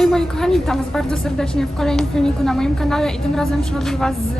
Hej moi kochani, witam was bardzo serdecznie w kolejnym filmiku na moim kanale i tym razem przychodzę do was z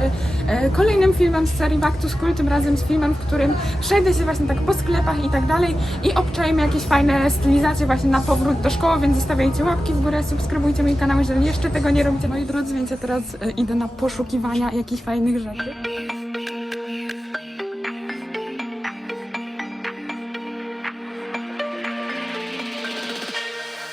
e, kolejnym filmem z serii Back to School, tym razem z filmem, w którym przejdę się właśnie tak po sklepach i tak dalej i obczajmy jakieś fajne stylizacje właśnie na powrót do szkoły, więc zostawiajcie łapki w górę, subskrybujcie mój kanał, jeżeli jeszcze tego nie robicie, moi drodzy, więc ja teraz e, idę na poszukiwania jakichś fajnych rzeczy.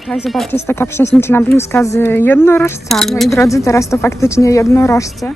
Tutaj zobaczcie, jest taka prześliczna bluzka z jednorożcami. Moi drodzy, teraz to faktycznie jednorożce.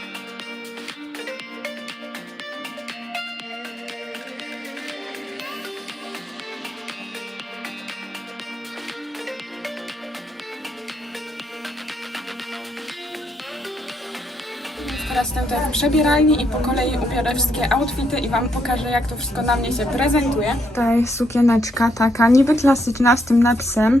Teraz tutaj w przebieralni i po kolei ubiorę wszystkie outfity i Wam pokażę, jak to wszystko na mnie się prezentuje. Tutaj sukieneczka taka niby klasyczna z tym napisem,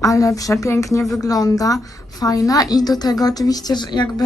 ale przepięknie wygląda, fajna i do tego oczywiście, jakby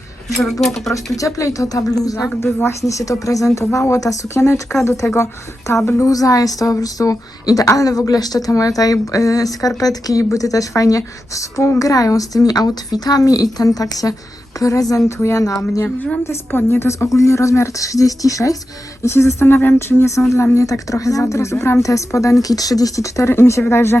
żeby było po prostu cieplej, to ta bluza, jakby właśnie się to prezentowało, ta sukieneczka, do tego ta bluza, jest to po prostu idealne, w ogóle jeszcze te moje tutaj y, skarpetki i buty też fajnie współgrają z tymi outfitami i ten tak się prezentuje na mnie. Wziąłam te spodnie, to jest ogólnie rozmiar 36 i się zastanawiam, czy nie są dla mnie tak trochę za Teraz ubrałam te spodenki 34 i mi się wydaje, że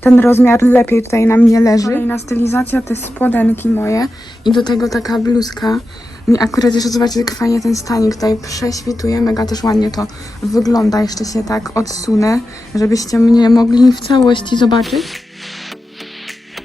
ten rozmiar lepiej tutaj na mnie leży. Kolejna stylizacja, te spodenki moje i do tego taka bluzka. Mi akurat jeszcze zobaczcie, jak fajnie ten stanik tutaj prześwituje, mega też ładnie to wygląda. Jeszcze się tak odsunę, żebyście mnie mogli w całości zobaczyć.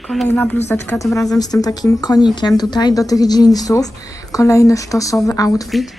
Kolejna bluzeczka, tym razem z tym takim konikiem tutaj do tych jeansów. Kolejny sztosowy outfit.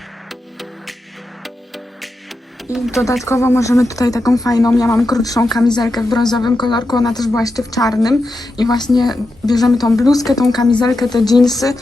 I dodatkowo możemy tutaj taką fajną, ja mam krótszą kamizelkę w brązowym kolorku, ona też była jeszcze w czarnym. I właśnie bierzemy tą bluzkę, tą kamizelkę, te jeansy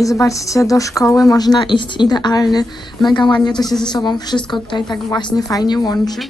i zobaczcie, do szkoły można iść idealny. Mega ładnie to się ze sobą wszystko tutaj tak właśnie fajnie łączy.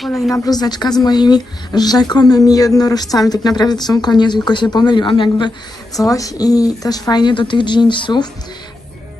Kolejna bluzeczka z moimi rzekomymi jednorożcami. Tak naprawdę to są konie, tylko się pomyliłam jakby coś. I też fajnie do tych jeansów.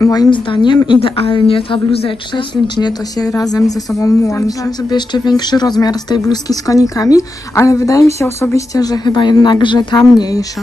Moim zdaniem idealnie ta bluzeczka, ślicznie to się razem ze sobą łączy. Wziąłem sobie jeszcze większy rozmiar z tej bluzki z konikami, ale wydaje mi się osobiście, że chyba jednak, że ta mniejsza.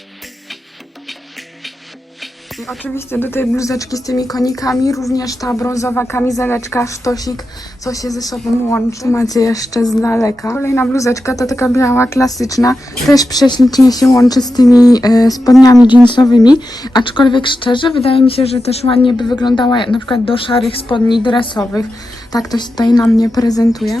Oczywiście do tej bluzeczki z tymi konikami również ta brązowa kamizeleczka, sztosik, co się ze sobą łączy. Macie jeszcze z daleka. Kolejna bluzeczka to taka biała, klasyczna, też prześlicznie się łączy z tymi e, spodniami jeansowymi, aczkolwiek szczerze wydaje mi się, że też ładnie by wyglądała na przykład do szarych spodni dresowych. Tak to się tutaj na mnie prezentuje.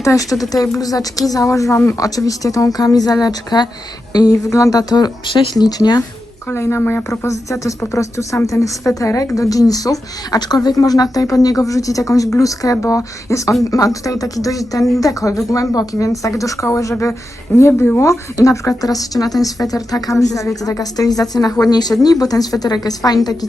Tutaj jeszcze do tej bluzeczki założyłam oczywiście tą kamizeleczkę i wygląda to prześlicznie. Kolejna moja propozycja to jest po prostu sam ten sweterek do jeansów, aczkolwiek można tutaj pod niego wrzucić jakąś bluzkę, bo jest on, ma tutaj taki dość ten dekolt głęboki, więc tak do szkoły, żeby nie było. I na przykład teraz jeszcze na ten sweter ta kamizelka, wiecie, taka stylizacja na chłodniejsze dni, bo ten sweterek jest fajny, taki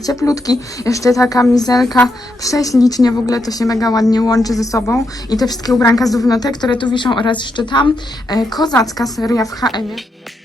cieplutki. Jeszcze ta kamizelka prześlicznie, w ogóle to się mega ładnie łączy ze sobą. I te wszystkie ubranka z Dównotek, które tu wiszą oraz jeszcze tam, e, kozacka seria w H&M-ie.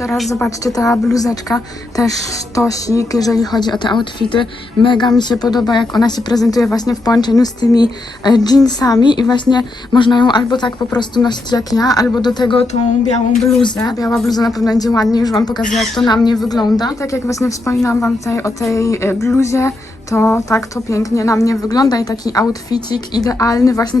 Teraz zobaczcie, ta bluzeczka też sztosik, jeżeli chodzi o te outfity. Mega mi się podoba, jak ona się prezentuje właśnie w połączeniu z tymi e, jeansami i właśnie można ją albo tak po prostu nosić jak ja, albo do tego tą białą bluzę. Biała bluza na pewno będzie ładnie, już wam pokazuję, jak to na mnie wygląda. I tak jak właśnie wspominałam wam tutaj o tej e, bluzie, to tak to pięknie na mnie wygląda i taki outfitik idealny, właśnie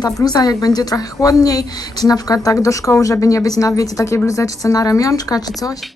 ta bluza, jak będzie trochę chłodniej, czy na przykład tak do szkoły, żeby nie być na, wiecie, takiej bluzeczce na ramionczka, czy coś.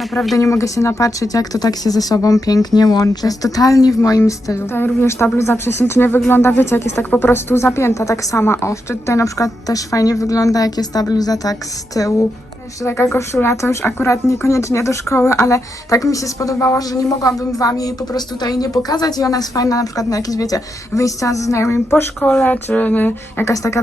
Naprawdę nie mogę się napatrzeć, jak to tak się ze sobą pięknie łączy. Jest totalnie w moim stylu. Tutaj również ta bluza prześlicznie wygląda, wiecie, jak jest tak po prostu zapięta, tak sama. O, tutaj na przykład też fajnie wygląda, jak jest ta bluza tak z tyłu. Jeszcze taka koszula to już akurat niekoniecznie do szkoły, ale tak mi się spodobała, że nie mogłabym wam jej po prostu tutaj nie pokazać i ona jest fajna na przykład na jakieś, wiecie, wyjścia ze znajomymi po szkole, czy y, jakaś taka,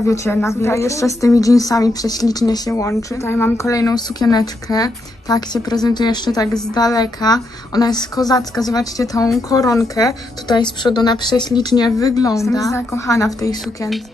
wiecie, na Tutaj jeszcze z tymi jeansami prześlicznie się łączy. Tutaj mam kolejną sukieneczkę, tak się prezentuje jeszcze tak z daleka. Ona jest kozacka, zobaczcie tą koronkę. Tutaj z przodu ona prześlicznie wygląda. Jestem zakochana w tej sukience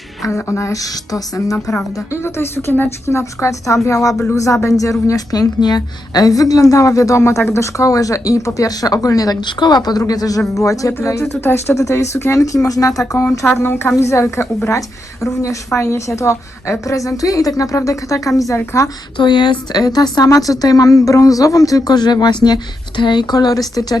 ale ona jest sztosem, naprawdę. I do tej sukieneczki na przykład ta biała bluza będzie również pięknie e, wyglądała, wiadomo, tak do szkoły, że i po pierwsze ogólnie tak do szkoły, a po drugie też, żeby było cieplej. No tutaj jeszcze do tej sukienki można taką czarną kamizelkę ubrać. Również fajnie się to e, prezentuje i tak naprawdę ta kamizelka to jest e, ta sama, co tutaj mam brązową, tylko że właśnie w tej kolorystyce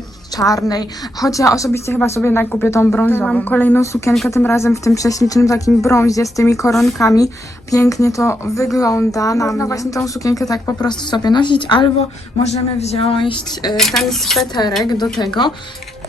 czarnej, choć ja osobiście chyba sobie nakupię tą brązową. Mam kolejną sukienkę, tym razem w tym prześlicznym takim brązie z tymi koronkami. Pięknie to wygląda na Można właśnie tą sukienkę tak po prostu sobie nosić, albo możemy wziąć y, ten sweterek do tego.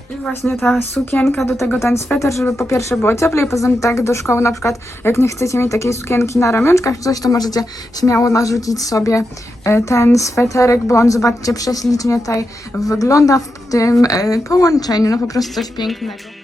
I właśnie ta sukienka, do tego ten sweter, żeby po pierwsze było cieplej, poza tym tak do szkoły na przykład, jak nie chcecie mieć takiej sukienki na ramionczkach czy coś, to możecie śmiało narzucić sobie e, ten sweterek, bo on, zobaczcie, prześlicznie tutaj wygląda w tym e, połączeniu, no po prostu coś pięknego.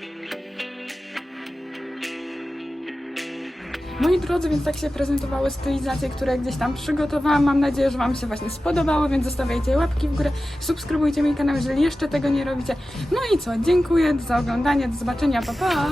Moi drodzy, więc tak się prezentowały stylizacje, które gdzieś tam przygotowałam. Mam nadzieję, że Wam się właśnie spodobały, więc zostawiajcie łapki w górę, subskrybujcie mój kanał, jeżeli jeszcze tego nie robicie. No i co, dziękuję za oglądanie, do zobaczenia, pa pa!